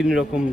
তিন রকম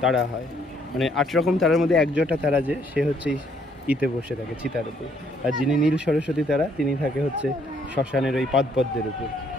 তারা হয়। মানে আট রকম তারার মধ্যে একজোটা তারা যে, সে হচ্ছে ইতে বসে থাকে, চিতার উপর। আর যিনি নীল সরস্বতী তারা, তিনি থাকে হচ্ছে শ্মশানের ওই পাদপদ্মের উপর।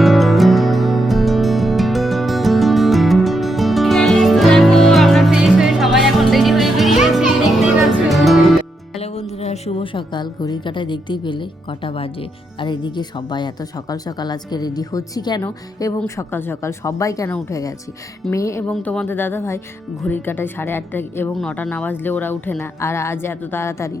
সকাল, ঘড়ির কাটায় দেখতেই পেলে কটা বাজে। আর এদিকে সবাই এত সকাল সকাল আজকে রেডি হচ্ছি কেন? এবং সকাল সকাল সবাই কেন উঠে গেছি? মেয়ে এবং তোমাদের দাদা ভাই ঘড়ির কাটায় সাড়ে আটটা এবং নটা না বাজলে ওরা উঠে না। আর আজ এত তাড়াতাড়ি।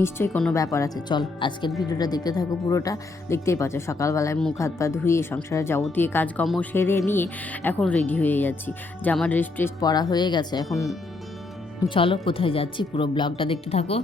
নিশ্চয়ই কোনো ব্যাপার আছে। চল, আজকের ভিডিওটা দেখতে থাকো পুরোটা। দেখতেই পাচ্ছ সকালবেলায় মুখ হাত পা ধুয়ে সংসারের যাবতীয় কাজকর্ম সেরে নিয়ে এখন রেডি হয়ে যাচ্ছি। জামা ড্রেস ট্রেস পরা হয়ে গেছে। এখন চলো, কোথায় যাচ্ছি? পুরো ব্লগটা দেখতে থাকো।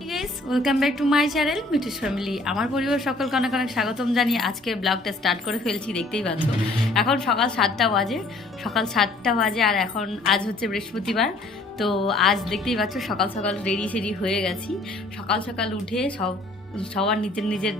Welcome back to my channel Mitus family আমার পরিবার সকল অনেক অনেক স্বাগতম জানিয়ে আজকে ব্লগটা স্টার্ট করে ফেলছি, দেখতেই পাচ্ছ। এখন সকাল সাতটা বাজে, সকাল সাতটা বাজে আর এখন আজ হচ্ছে বৃহস্পতিবার। তো আজ দেখতেই পাচ্ছ, সকাল সকাল রেডি সেডি হয়ে গেছি। সকাল সকাল উঠে সব সবার নিজের নিজের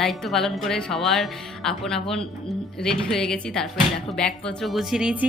দায়িত্ব পালন করে সবার আপন আপন রেডি হয়ে গেছি। তারপরে দেখো ব্যাগপত্র গুছিয়ে নিয়েছি।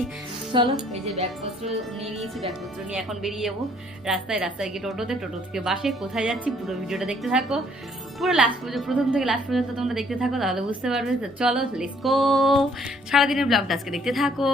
চলো, এই যে ব্যাগপত্র নিয়ে নিয়েছি, ব্যাগপত্র নিয়ে এখন বেরিয়ে যাব। রাস্তায় রাস্তায় গিয়ে টোটোতে টোটো থেকে বাসে, কোথায় যাচ্ছি পুরো ভিডিওটা দেখতে থাকো। পুরো লাস্ট পর্যন্ত, প্রথম থেকে লাস্ট পর্যন্ত তোমরা দেখতে থাকো, তাহলে বুঝতে পারবে। চলো লেটস গো সারাদিনের ব্লগটা আজকে দেখতে থাকো।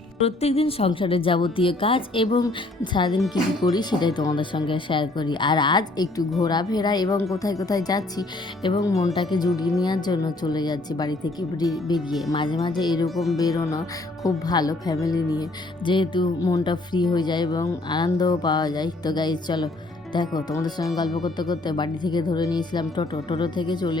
প্রত্যেকদিন সংসারের যাবতীয় কাজ এবং সারাদিন কী কী করি সেটাই তোমাদের সঙ্গে শেয়ার করি। আর আজ একটু ঘোরাফেরা এবং কোথায় কোথায় যাচ্ছি এবং মনটাকে জুড়িয়ে নেওয়ার জন্য চলে যাচ্ছি বাড়ি থেকে বেরিয়ে। মাঝে মাঝে এরকম বেরোনো খুব ভালো ফ্যামিলি নিয়ে। যেহেতু মনটা ফ্রি হয়ে যায় এবং আনন্দও পাওয়া যায়। তো গাইজ চলো দেখো, তোমাদের সঙ্গে গল্প করতে করতে বাড়ি থেকে ধরে নিয়েছিলাম টোটো। টোটো থেকে চলে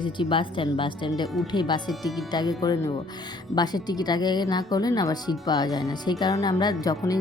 এসেছি বাস স্ট্যান্ড। বাস স্ট্যান্ডে উঠেই বাসের টিকিটটা আগে করে নেব। বাসের টিকিট আগে আগে না করলে না আবার সিট পাওয়া যায় না। সেই কারণে আমরা যখনই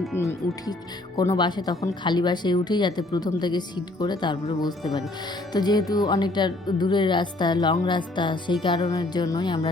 উঠি কোনো বাসে তখন খালি বাসে উঠি যাতে প্রথম থেকে সিট করে তারপরে বসতে পারি। তো যেহেতু অনেকটা দূরের রাস্তা, লং রাস্তা, সেই কারণের জন্যই আমরা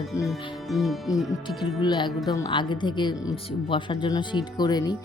টিকিটগুলো একদম আগে থেকে বসার জন্য সিট করে নিই।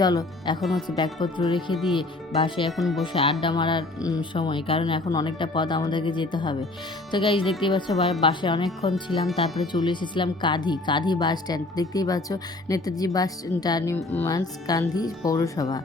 চলো, এখন হচ্ছে ব্যাগপত্র রেখে দিয়ে বাসে এখন বসে আড্ডা মারার সময়। কারণ এখন অনেকটা পথ আমাদেরকে যেতে হবে। তো গাইজ দেখতেই পাচ্ছ বাসে অনেকক্ষণ ছিলাম, তারপরে চলে এসেছিলাম কাঁধি। কাঁধি বাস স্ট্যান্ড দেখতেই পাচ্ছ, নেতাজি বাস টার্নিমান্স কান্ধি পৌরসভা।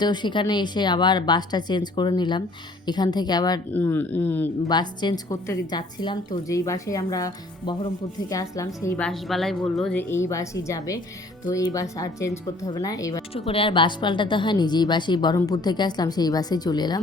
তো সেখানে এসে আবার বাসটা চেঞ্জ করে নিলাম। এখান থেকে আবার বাস চেঞ্জ করতে যাচ্ছিলাম। তো যেই বাসে আমরা বহরমপুর থেকে আসলাম, সেই বাসবালাই বলল যে, এই বাসই যাবে। তো এই বাস আর চেঞ্জ করতে হবে না। এই বাস করে আর বাস পাল্টাতে হয়নি যেই বাসেই বহরমপুর থেকে আসলাম, সেই বাসেই চলে এলাম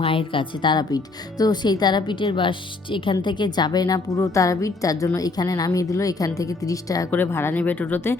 মায়ের কাছে, তারাপীঠ। তো সেই তারাপীঠের বাস এখান থেকে যাবে না পুরো তারাপীঠ, তার জন্য এখানে নামিয়ে দিল, এখান থেকে তিরিশ টাকা করে ভাড়া নেবে টোটোতে।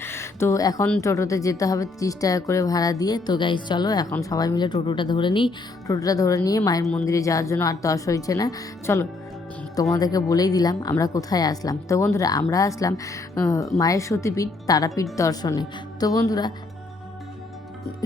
তো এখন টোটোতে যেতে হবে তিরিশ টাকা করে ভাড়া দিয়ে। তো গাইজ চলো এখন সবাই মিলে টোটোটা ধরে নিই। টোটোটা ধরে নিয়ে মায়ের মন্দিরে যাওয়ার জন্য আর তস হয়েছে না। চলো। তোমাদেরকে বলেই দিলাম, আমরা কোথায় আসলাম। তো বন্ধুরা, আমরা আসলাম মায়ের সতীপীঠ, তারাপীঠ দর্শনে। তো বন্ধুরা,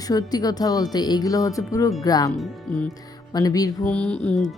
সত্যি কথা বলতে, এগুলো হচ্ছে পুরো গ্রাম। মানে বীরভূম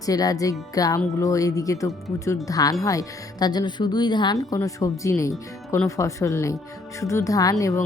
জেলার যে গ্রামগুলো, এদিকে তো প্রচুর ধান হয়, তার জন্য শুধুই ধান, কোনো সবজি নেই, কোনো ফসল নেই। শুধু ধান এবং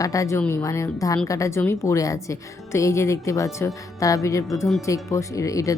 কাটা জমি মানে ধান কাটা জমি পড়ে আছে। তো এই যে দেখতে পাচ্ছ, তারাপীঠের প্রথম চেকপোস্ট এটা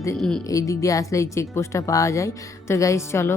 এই দিক দিয়ে আসলে এই চেকপোস্টটা পাওয়া যায়। তো গাইস চলো।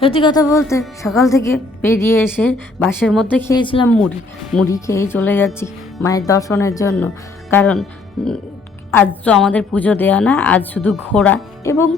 সত্যি কথা বলতে, সকাল থেকে বেরিয়ে এসে বাসের মধ্যে খেয়েছিলাম মুড়ি। মুড়ি খেয়েই চলে যাচ্ছি মায়ের দর্শনের জন্য। কারণ আজ তো আমাদের পুজো দেওয়া না, আজ শুধু ঘোরা এবং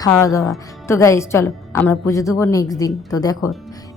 খাওয়া দাওয়া তো গাইজ চলো, আমরা পুজো দেবো নেক্সট দিন। তো দেখো,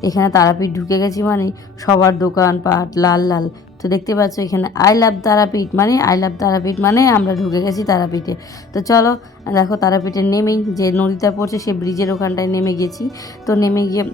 এখানে তারাপীঠ ঢুকে গেছি মানে সবার দোকান পাট লাল লাল। তো দেখতে পাচ্ছ এখানে আই লাভ তারাপীঠ মানে আই লাভ তারাপীঠ মানে আমরা ঢুকে গেছি তারাপীঠে। তো চলো, দেখো তারাপীঠে নেমেই, যে নদীটা পড়ছে সে ব্রিজের ওখানটায় নেমে গেছি। তো নেমে গিয়ে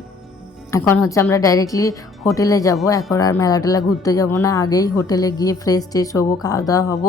এখন হচ্ছে আমরা ডাইরেক্টলি হোটেলে যাব। এখন আর মেলা টেলা ঘুরতে যাব না। আগেই হোটেলে গিয়ে ফ্রেশ ট্রেশ হব খাওয়া দাওয়া হব,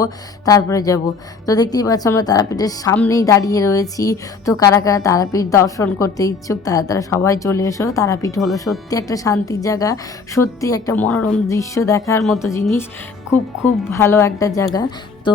তারপরে যাব। তো দেখতেই পাচ্ছ আমরা তারাপীঠের সামনেই দাঁড়িয়ে রয়েছি। তো কারা কারা তারাপীঠ দর্শন করতে ইচ্ছুক, তারা তারা সবাই চলে এসো। তারাপীঠ হলো সত্যি একটা শান্তির জায়গা, সত্যি একটা মনোরম দৃশ্য দেখার মতো জিনিস। খুব খুব ভালো একটা জায়গা। তো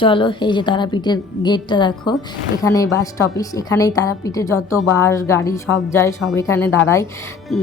চলো, এই যে তারাপীঠের গেটটা দেখো। এখানে বাস স্টপিস এখানেই তারাপীঠে যত বাস গাড়ি সব যায়, সব এখানে দাঁড়ায়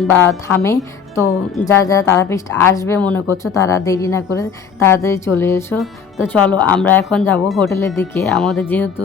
বা থামে। তো যারা যারা তারাপীঠ আসবে মনে করছ, তারা দেরি না করে তাড়াতাড়ি চলে এসো। তো চলো, আমরা এখন যাব হোটেলের দিকে। আমাদের যেহেতু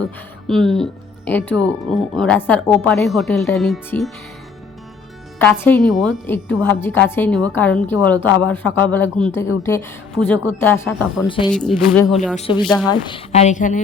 একটু রাস্তার ওপারে হোটেলটা নিচ্ছি। কাছেই নিব, একটু ভাবছি কাছেই নিব, কারণ কি বলতো, আবার সকালবেলা ঘুম থেকে উঠে পুজো করতে আসা, তখন সেই দূরে হলে অসুবিধা হয়। আর এখানে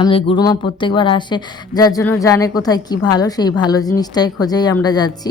আমাদের গুরুমা প্রত্যেকবার আসে, যার জন্য জানে কোথায় কি ভালো, সেই ভালো জিনিসটাই খোঁজেই আমরা যাচ্ছি।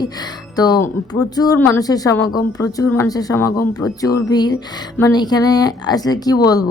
তো প্রচুর মানুষের সমাগম, প্রচুর মানুষের সমাগম, প্রচুর ভিড়। মানে এখানে আসলে কি বলব,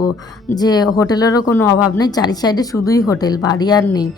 যে হোটেলেরও কোনো অভাব নেই, চারি সাইডে শুধুই হোটেল, বাড়ি আর নেই।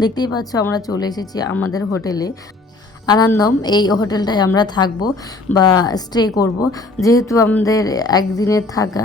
দেখতেই পাচ্ছ, আমরা চলে এসেছি আমাদের হোটেলে। আনন্দম, এই হোটেলটায় আমরা থাকব বা স্টে করব। যেহেতু আমাদের একদিনের থাকা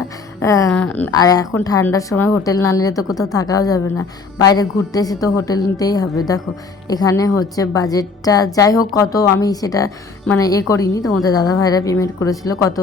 আর এখন ঠান্ডার সময় হোটেল না নিলে তো কোথাও থাকাও যাবে না। বাইরে ঘুরতে এসে তো হোটেল নিতেই হবে। দেখো, এখানে হচ্ছে বাজেটটা যাই হোক, কত আমি সেটা মানে এ করিনি। তোমাদের দাদা ভাইরা পেমেন্ট করেছিল, কত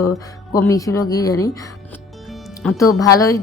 কমিয়েছিল কি জানি। তো ভালোই,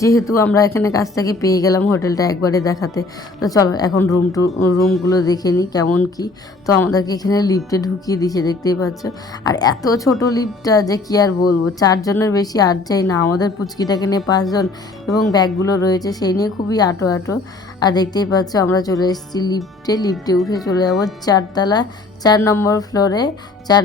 যেহেতু আমরা এখানে কাছ থেকে পেয়ে গেলাম হোটেলটা একবারে দেখাতে, তো চলো এখন রুম টু রুমগুলো দেখে নিই কেমন কি। তো আমাদেরকে এখানে লিফটে ঢুকিয়ে দিয়েছে, দেখতেই পাচ্ছ। আর এত ছোট লিফটটা যে কি আর বলব, চারজনের বেশি আর চাই না, আমাদের পুচকিটাকে নিয়ে পাঁচজন এবং ব্যাগগুলো রয়েছে, সেই নিয়ে খুবই আটো আটো। আর দেখতেই পাচ্ছ আমরা চলে এসেছি লিফটে লিফটে উঠে চলে যাব চারতলা, চার নম্বর ফ্লোরে চার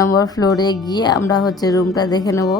নম্বর ফ্লোরে গিয়ে আমরা হচ্ছে রুমটা দেখে নেব,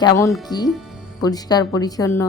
কেমন কি। পরিষ্কার পরিচ্ছন্ন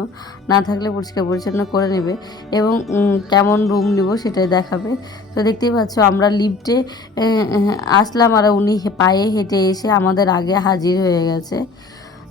না থাকলে পরিষ্কার পরিচ্ছন্ন করে নেবে এবং কেমন রুম নিব সেটাই দেখাবে। তো দেখতেই পাচ্ছ আমরা লিফটে আসলাম আর উনি পায়ে হেঁটে এসে আমাদের আগে হাজির হয়ে গেছে।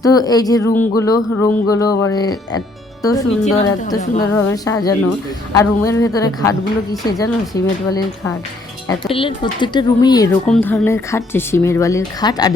তো এই যে রুমগুলো রুমগুলো মানে এত সুন্দর এত সুন্দরভাবে সাজানো আর রুমের ভেতরে খাটগুলো কিসে জানো? সিমেন্ট বালির খাট। এত হোটেলের প্রত্যেকটা রুমেই এরকম ধরনের খাট যে সিমের বালির খাট আর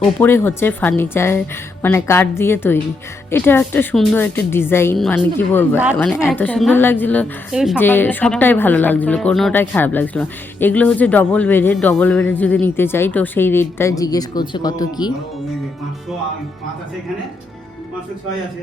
ওপরে হচ্ছে ফার্নিচার মানে কাঠ দিয়ে তৈরি। এটা একটা সুন্দর একটা ডিজাইন মানে কি বলব মানে এত সুন্দর লাগছিল যে সবটাই ভালো লাগছিল কোনোটাই খারাপ লাগছিল এগুলো হচ্ছে ডবল বেডের ডবল বেডের যদি নিতে চাই তো সেই রেটটা জিজ্ঞেস করছে কত কি। আছে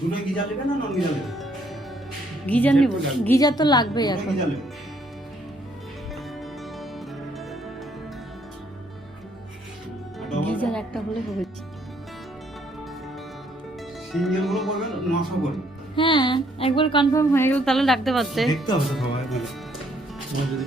দুটো নেবে না নন নেবে? গিজার নিব গিজার তো লাগবেই এখন। গিজার একটা হলে হবে। সিঙ্গেলগুলো পড়বে নশো করে। হ্যাঁ একবার কনফার্ম হয়ে গেল তাহলে ডাকতে পারতে। দেখতে হবে তো সবাই। যদি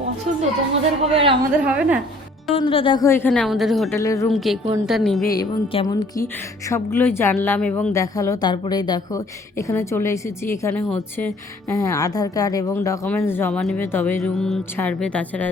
পছন্দ তোমাদের হবে আর আমাদের হবে না? বন্ধুরা, দেখো এখানে আমাদের হোটেলের রুম কে কোনটা নেবে এবং কেমন কি সবগুলোই জানলাম এবং দেখাল। তারপরেই দেখো, এখানে চলে এসেছি। এখানে হচ্ছে আধার কার্ড এবং ডকুমেন্টস জমা নেবে, তবে রুম ছাড়বে। তাছাড়া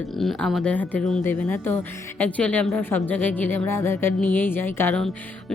আমাদের হাতে রুম দেবে না। তো অ্যাকচুয়ালি আমরা সব জায়গায় গেলে আমরা আধার কার্ড নিয়েই যাই, কারণ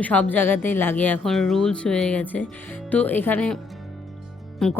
সব জায়গাতেই লাগে। এখন রুলস হয়ে গেছে। তো এখানে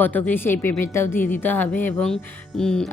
কত কি সেই পেমেন্টটাও দিয়ে দিতে হবে এবং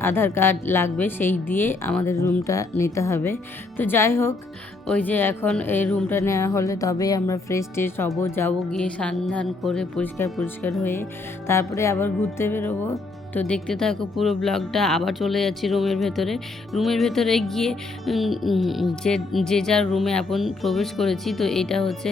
আধার কার্ড লাগবে সেই দিয়ে আমাদের রুমটা নিতে হবে। তো যাই হোক, ওই যে এখন এই রুমটা নেওয়া হলে তবে আমরা ফ্রেশ ট্রেশ হব, যাব গিয়ে সান ধান করে পরিষ্কার পরিষ্কার হয়ে তারপরে আবার ঘুরতে বেরোবো। তো দেখতে থাকো পুরো ব্লগটা আবার চলে যাচ্ছি রুমের ভেতরে। রুমের ভেতরে গিয়ে যে যে যার রুমে আপন প্রবেশ করেছি, তো এটা হচ্ছে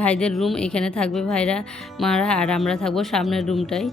ভাইদের রুম এখানে থাকবে ভাইরা, মারা, আর আমরা থাকব সামনের রুমটাই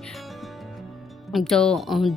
তো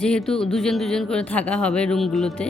যেহেতু দুজন দুজন করে থাকা হবে রুমগুলোতে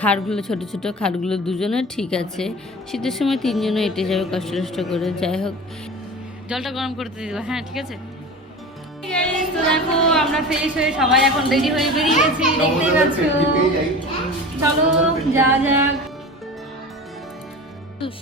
খাটগুলো ছোট ছোট খাটগুলো দুজনের, ঠিক আছে। শীতের সময় তিনজনে এটে যাবে, কষ্ট কষ্ট করে। যাই হোক। জলটা গরম করতে দিবা। হ্যাঁ ঠিক আছে? আমরা ফ্রেশ হয়ে সবাই এখন রেডি হয়ে বেরিয়ে গেছি দেখতেই পাচ্ছ। চলো যা যাক।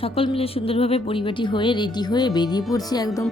সকল মিলে সুন্দরভাবে পরিপাটি হয়ে রেডি হয়ে বেরিয়ে পড়ছি একদম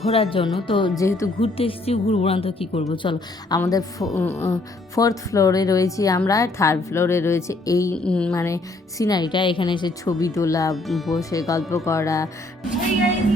ঘোরার জন্য। তো যেহেতু ঘুরতে এসেছি ঘুরবো না তো কী করব? চলো আমাদের ফোর্থ ফ্লোরে রয়েছি আমরা থার্ড ফ্লোরে রয়েছে এই মানে সিনারিটা এখানে এসে ছবি তোলা বসে গল্প করা।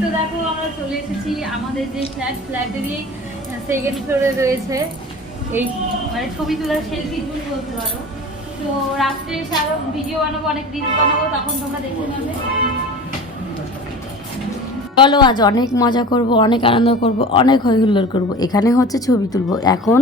তো দেখো আমরা চলে এসেছি আমাদের যে ফ্ল্যাট ফ্ল্যাটেরই সেকেন্ড ফ্লোরে রয়েছে। এই মানে ছবি তোলার সেলফি বলতে পারো। তো রাত্রে এসে আরও ভিডিও বানাবো, অনেক রিলস বানাবো, তখন তোমরা দেখে নেবে। চলো আজ অনেক মজা করব, অনেক আনন্দ করব, অনেক হইহুল্লোড় করব। এখানে হচ্ছে ছবি তুলবো। এখন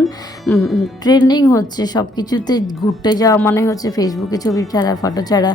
ট্রেন্ডিং হচ্ছে সব কিছুতে ঘুরতে যাওয়া মানে হচ্ছে ফেসবুকে ছবি ছাড়া ফটো ছাড়া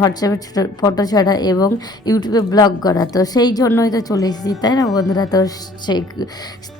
হোয়াটসঅ্যাপে ফটো ছাড়া এবং ইউটিউবে ব্লগ করা। তো সেই জন্যই তো চলে এসেছি, তাই না বন্ধুরা? তো সেই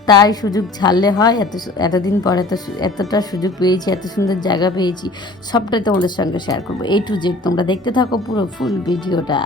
তাই সুযোগ ছাড়লে হয়, এত এতদিন পর এত এতটা সুযোগ পেয়েছি, এত সুন্দর জায়গা পেয়েছি, সবটাই তোমাদের সঙ্গে শেয়ার করব। এই টু জেড তোমরা দেখতে থাকো পুরো ফুল ভিডিওটা।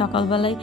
সকালবেলায়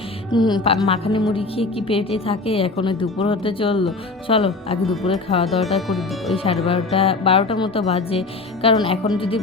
মাখানি মুড়ি খেয়ে কি পেটে থাকে? এখন ওই দুপুর হতে চলল। চলো, আগে দুপুরে খাওয়া দাওয়াটা করি। ওই সাড়ে বারোটা বারোটার মতো বাজে। কারণ এখন যদি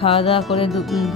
খাওয়া দাওয়া করে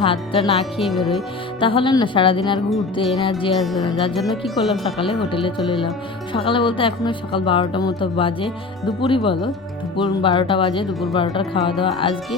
ভাতটা না খেয়ে বেরোই, তাহলে না সারাদিন আর ঘুরতে এনার্জি আসবে না। যার জন্য কী করলাম? সকালে হোটেলে চলে এলাম। সকালে বলতে এখনও সকাল বারোটার মতো বাজে। দুপুরই বলো। দুপুর বারোটা বাজে, দুপুর বারোটার খাওয়া দাওয়া আজকে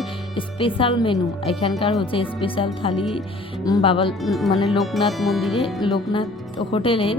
স্পেশাল মেনু এখানকার হচ্ছে স্পেশাল থালি বাবা মানে লোকনাথ মন্দিরে, লোকনাথ হোটেলের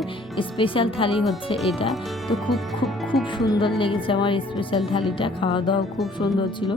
স্পেশাল থালি হচ্ছে এটা। তো খুব খুব খুব সুন্দর লেগেছে আমার স্পেশাল থালিটা। খাওয়া দাওয়া খুব সুন্দর ছিল।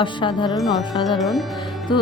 অসাধারণ অসাধারণ। তো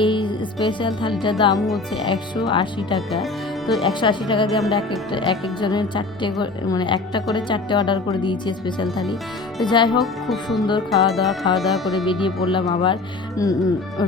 এই স্পেশাল থালিটার দাম হচ্ছে একশো আশি টাকা। তো একশো আশি টাকা দিয়ে আমরা এক একটা এক একজনের চারটে মানে একটা করে চারটে অর্ডার করে দিয়েছি স্পেশাল থালি। তো যাই হোক, খুব সুন্দর খাওয়া দাওয়া খাওয়া দাওয়া করে বেরিয়ে পড়লাম আবার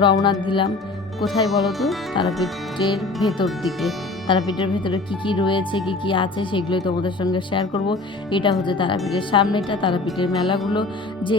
রওনা দিলাম। কোথায় বলো তো? তারাপীঠের ভেতর দিকে। তারাপীঠের ভেতরে কি কি রয়েছে, কি কি আছে সেগুলোই তোমাদের সঙ্গে শেয়ার করব। এটা হচ্ছে তারাপীঠের সামনেটা, তারাপীঠের মেলাগুলো। যে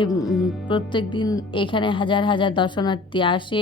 প্রত্যেক দিন এখানে হাজার হাজার দর্শনার্থী আসে,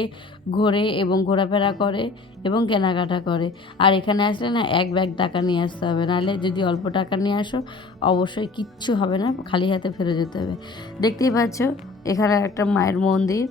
ঘোরে এবং ঘোরাফেরা করে এবং কেনাকাটা করে। আর এখানে আসলে না এক ব্যাগ টাকা নিয়ে আসতে হবে, নাহলে যদি অল্প টাকা নিয়ে আসো, অবশ্যই কিচ্ছু হবে না, খালি হাতে ফিরে যেতে হবে। দেখতেই পাচ্ছ, এখানে একটা মায়ের মন্দির,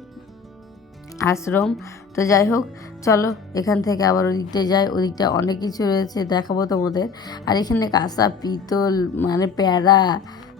আশ্রম তো যাই হোক, চলো এখান থেকে আবার ওদিকটা যাই। ওদিকটা অনেক কিছু রয়েছে, দেখাবো তোমাদের। আর এখানে কাঁসা পিতল মানে প্যারা,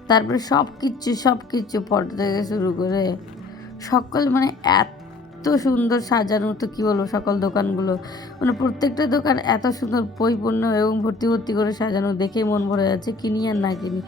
তারপরে সব কিছু সব কিছু ফটো থেকে শুরু করে সকল মানে এত সুন্দর সাজানো তো কী বলব, সকল দোকানগুলো। মানে প্রত্যেকটা দোকান এত সুন্দর পরিপূর্ণ এবং ভর্তি ভর্তি করে সাজানো দেখেই মন ভরে যাচ্ছে কিনি আর না কিনি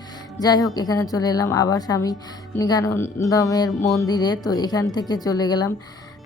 যাই হোক, এখানে চলে এলাম আবার স্বামী নিগানন্দমের মন্দিরে। তো এখান থেকে চলে গেলাম।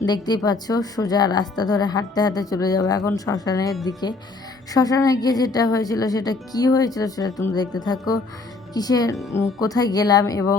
দেখতেই পাচ্ছ, সোজা রাস্তা ধরে হাঁটতে হাঁটতে চলে যাব। এখন শ্মশানের দিকে। শ্মশানে গিয়ে যেটা হয়েছিল, সেটা কি হয়েছিল সেটা তুমি দেখতে থাকো। কিসের কোথায় গেলাম এবং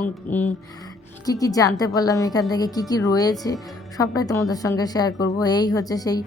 কি কি জানতে পারলাম এখান থেকে, কি কি রয়েছে, সবটাই তোমাদের সঙ্গে শেয়ার করব। এই হচ্ছে সেই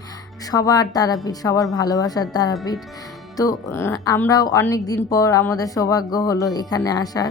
সবার তারাপীঠ, সবার ভালোবাসার তারাপীঠ। তো আমরাও অনেক দিন পর আমাদের সৌভাগ্য হলো এখানে আসার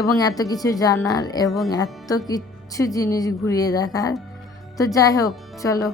এবং এত কিছু জানার এবং এত কিছু জিনিস ঘুরিয়ে দেখার। তো যাই হোক চলো।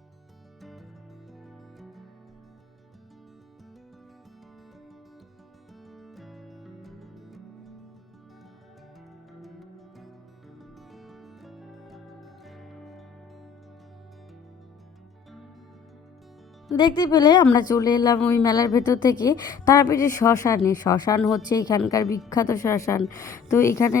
দেখতে পেলে আমরা চলে এলাম ওই মেলার ভেতর থেকে। তারাপীঠের শ্মশানে শ্মশান হচ্ছে এখানকার বিখ্যাত শ্মশান। তো এখানে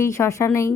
এই শ্মশানেই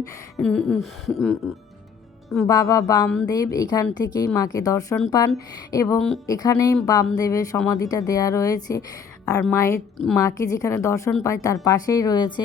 বাবা বামদেব এখান থেকেই মাকে দর্শন পান এবং এখানেই বামদেবের সমাধিটা দেয়া রয়েছে। আর মায়ের, মাকে যেখানে দর্শন পায় তার পাশেই রয়েছে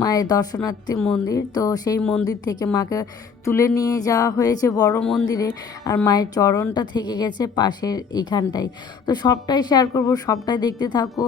মায়ের দর্শনার্থী মন্দির। তো সেই মন্দির থেকে মাকে তুলে নিয়ে যাওয়া হয়েছে বড় মন্দিরে আর মায়ের চরণটা থেকে গেছে পাশের এখানটায়। তো সবটাই শেয়ার করব, সবটাই দেখতে থাকো।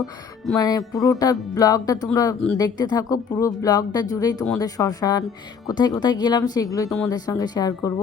মানে পুরোটা ব্লগটা তোমরা দেখতে থাকো, পুরো ব্লগটা জুড়েই তোমাদের শ্মশান, কোথায় কোথায় গেলাম সেগুলোই তোমাদের সঙ্গে শেয়ার করব।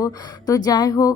তো যাই হোক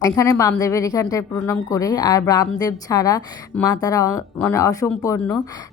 এখানে বামদেবের এখানটায় প্রণাম করে, আর বামদেব ছাড়া মা তারা মানে অসম্পূর্ণ।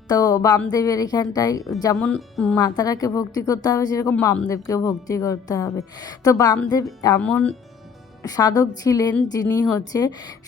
তো বামদেবের এখানটায় যেমন মাতারাকে ভক্তি করতে হবে, সেরকম বামদেবকেও ভক্তি করতে হবে। তো বামদেব এমন সাধক ছিলেন যিনি হচ্ছে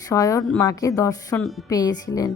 স্বয়ং মাকে দর্শন পেয়েছিলেন।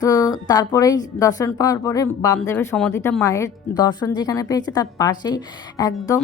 তো তারপরেই দর্শন পাওয়ার পরে বামদেবের সমাধিটা মায়ের দর্শন যেখানে পেয়েছে, তার পাশেই একদম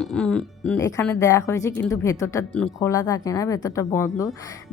এখানে দেয়া হয়েছে, কিন্তু ভেতরটা খোলা থাকে না, ভেতরটা বন্ধ।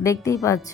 দেখতেই পাচ্ছ,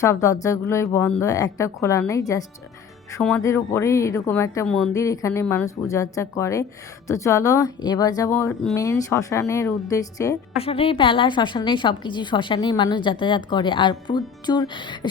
সব দরজাগুলোই বন্ধ, একটা খোলা নেই জাস্ট সমাধির উপরেই এরকম একটা মন্দির, এখানে মানুষ পূজা অর্চা করে। তো চলো, এবার যাব মেন শ্মশানের উদ্দেশ্যে। শ্মশানেই মেলা শ্মশানেই সব কিছু শ্মশানেই মানুষ যাতায়াত করে। আর প্রচুর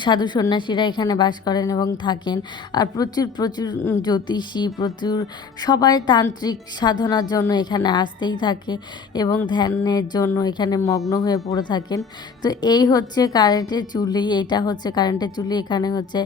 সাধু সন্ন্যাসীরা এখানে বাস করেন এবং থাকেন। আর প্রচুর প্রচুর জ্যোতিষী, প্রচুর সবাই তান্ত্রিক সাধনার জন্য এখানে আসতেই থাকে এবং ধ্যানের জন্য এখানে মগ্ন হয়ে পড়ে থাকেন। তো এই হচ্ছে কারেন্টের চুলি, এটা হচ্ছে কারেন্টের চুলি, এখানে হচ্ছে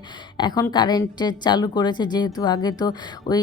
এখন কারেন্টের চালু করেছে, যেহেতু আগে তো ওই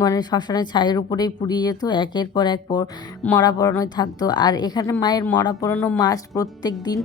মানে শ্মশানের ছায়ের উপরেই পুড়িয়ে যেত, একের পর এক পর মরা পড়ানোই থাকতো। আর এখানে মায়ের মরা পড়ানো মাস্ট প্রত্যেক দিন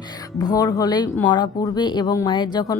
ভোর হলেই মরা পূর্বে এবং মায়ের যখন,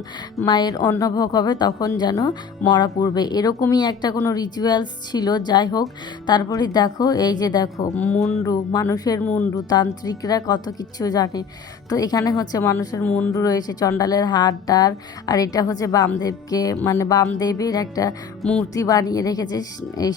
মায়ের অন্নভোগ হবে তখন যেন মরা পূর্বে এরকমই একটা কোনো রিচুয়ালস ছিল, যাই হোক। তারপরে দেখো, এই যে দেখো, মুন্ডু, মানুষের মুন্ডু, তান্ত্রিকরা কত কিছু জানে। তো এখানে হচ্ছে মানুষের মুন্ডু রয়েছে চণ্ডালের হাত ডার আর এটা হচ্ছে বামদেবকে মানে বামদেবের একটা মূর্তি বানিয়ে রেখেছে এই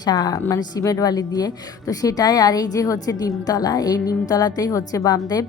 মানে সিমেন্ট বালি দিয়ে। তো সেটাই, আর এই যে হচ্ছে নিমতলা, এই নিমতলাতেই হচ্ছে বামদেব,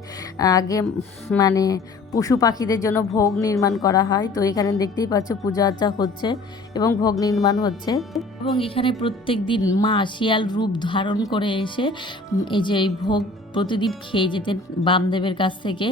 আগে মানে পশু পাখিদের জন্য ভোগ নির্মাণ করা হয়। তো এখানে দেখতেই পাচ্ছ পূজা আর্চা হচ্ছে এবং ভোগ নির্মাণ হচ্ছে। এবং এখানে প্রত্যেক দিন মা শিয়াল রূপ ধারণ করে এসে এই যে এই ভোগ প্রতিদিন খেয়ে যেতেন বামদেবের কাছ থেকে।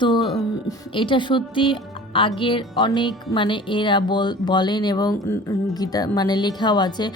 তো এটা সত্যি আগের অনেক মানে এরা বল- বলেন এবং গীতা মানে লেখাও আছে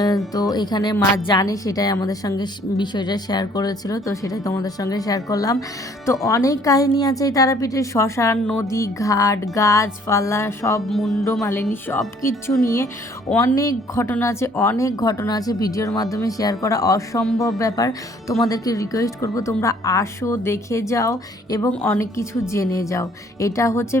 তো এখানে মা জানে সেটাই আমাদের সঙ্গে বিষয়টা শেয়ার করেছিল, তো সেটাই তোমাদের সঙ্গে শেয়ার করলাম। তো অনেক কাহিনী আছে তারাপীঠের শ্মশান, নদী, ঘাট, গাছপালা, সব মুন্ড মালিনী, সব কিছু নিয়ে অনেক ঘটনা আছে, অনেক ঘটনা আছে। ভিডিওর মাধ্যমে শেয়ার করা অসম্ভব ব্যাপার। তোমাদেরকে রিকোয়েস্ট করব তোমরা আসো, দেখে যাও এবং অনেক কিছু জেনে যাও। এটা হচ্ছে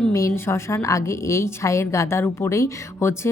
মেন শ্মশান আগে এই ছায়ের গাদার উপরেই হচ্ছে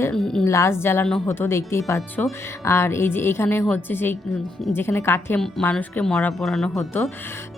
লাশ জ্বালানো হতো দেখতেই পাচ্ছ। আর এই যে এখানে হচ্ছে সেই যেখানে কাঠে মানুষকে মরা পোড়ানো হতো।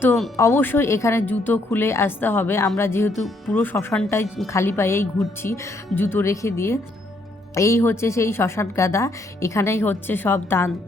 তো অবশ্যই এখানে জুতো খুলে আসতে হবে। আমরা যেহেতু পুরো শ্মশানটাই খালি পায়েই ঘুরছি জুতো রেখে দিয়ে। এই হচ্ছে সেই শ্মশান গাদা। এখানেই হচ্ছে সব তান-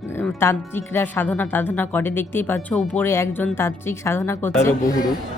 তান্ত্রিকরা সাধনা টাধনা করে। দেখতেই পাচ্ছ উপরে একজন তান্ত্রিক সাধনা করছে।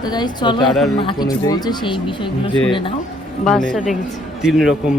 তো গাইজ চলো মা কিছু বলছে সেই বিষয়গুলো শুনে নাও। বাচ্চা দেখেছি। তিন রকম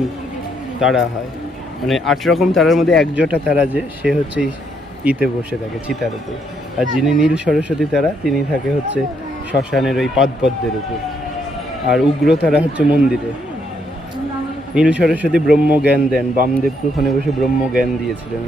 তারা হয়। মানে আট রকম তারার মধ্যে একজোটা তারা যে সে হচ্ছে ইতে বসে থাকে চিতার উপর। আর যিনি নীল সরস্বতী তারা তিনি থাকে হচ্ছে শ্মশানের ওই পাদপদ্মের উপর। আর উগ্র তারা হচ্ছে মন্দিরে। নীল সরস্বতী ব্রহ্ম জ্ঞান দেন বামদেবকে ওখানে বসে ব্রহ্ম জ্ঞান দিয়েছিলেন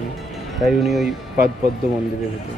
তাই উনি ওই পাদপদ্ম মন্দিরে হতেন।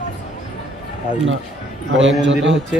আর বড় মন্দিরে হচ্ছে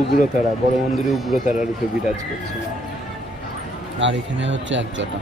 উগ্রতারা বড় মন্দিরে উগ্রতারা রূপে বিরাজ করছেন আর এখানে হচ্ছে এক জটা।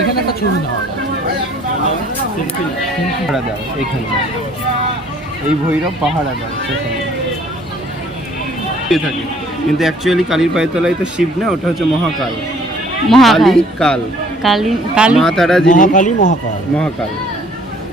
এখানে একটা ছবি নেওয়া এখানে। এই ভৈরব দাও সেখানে। থাকে। কিন্তু অ্যাকচুয়ালি কালীর পায়ের তলায় তো শিব না ওটা হচ্ছে মহাকাল। কালী কাল কালী কালী? মা তারা যিনি মহাকালী মহাকাল। মহাকাল।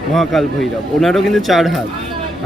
মহাকাল ভৈরব। ওনারও কিন্তু চার হাত।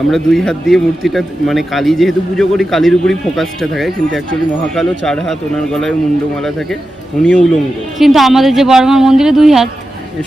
আমরা দুই হাত দিয়ে মূর্তিটা মানে কালী যেহেতু পুজো করি কালীর উপরই ফোকাসটা থাকে কিন্তু অ্যাকচুয়ালি মহাকালও চার হাত ওনার গলায় মুন্ডমালা থাকে উনিও উলঙ্গ। কিন্তু আমাদের যে বর্মার মন্দিরে দুই হাত।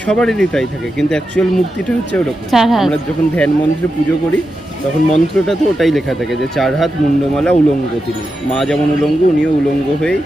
সবারই তাই থাকে কিন্তু অ্যাকচুয়াল মূর্তিটা হচ্ছে ওরকম। আমরা যখন ধ্যান মন্ত্রে পুজো করি তখন মন্ত্রটা তো ওটাই লেখা থাকে যে চার হাত মুন্ডমালা উলঙ্গ তিনি। মা যেমন উলঙ্গ উনিও উলঙ্গ হয়ে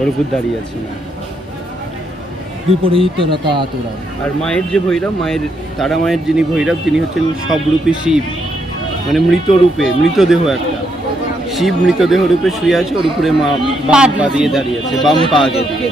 ওর উপর দাঁড়িয়ে আছেন। বিপরীতরতা তোরা আর মায়ের যে ভৈরব মায়ের তারা মায়ের যিনি ভৈরব তিনি হচ্ছেন সবরূপী শিব। মানে মৃত রূপে মৃতদেহ একটা। শিব মৃতদেহ রূপে শুয়ে আছে ওর উপরে মা বাম পা দিয়ে দাঁড়িয়ে আছে বাম পা আগে দিয়ে।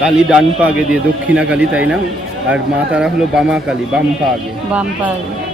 কালী ডান পা আগে দিয়ে দক্ষিণা কালী তাই না? আর মা তারা হলো বামা কালী বাম পা আগে। বাম পা অনেক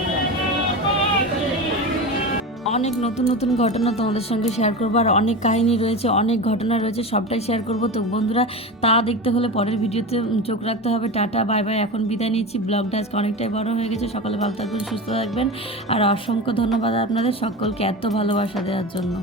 নতুন নতুন ঘটনা তোমাদের সঙ্গে শেয়ার করব। আর অনেক কাহিনী রয়েছে, অনেক ঘটনা রয়েছে, সবটাই শেয়ার করব। তো বন্ধুরা, তা দেখতে হলে পরের ভিডিওতে চোখ রাখতে হবে। টাটা বাই বাই এখন বিদায় নিচ্ছি। ব্লগটা আজকে অনেকটাই বড় হয়ে গেছে। সকালে ভালো থাকবেন, সুস্থ থাকবেন। আর অসংখ্য ধন্যবাদ আপনাদের সকলকে এত ভালোবাসা দেওয়ার জন্য।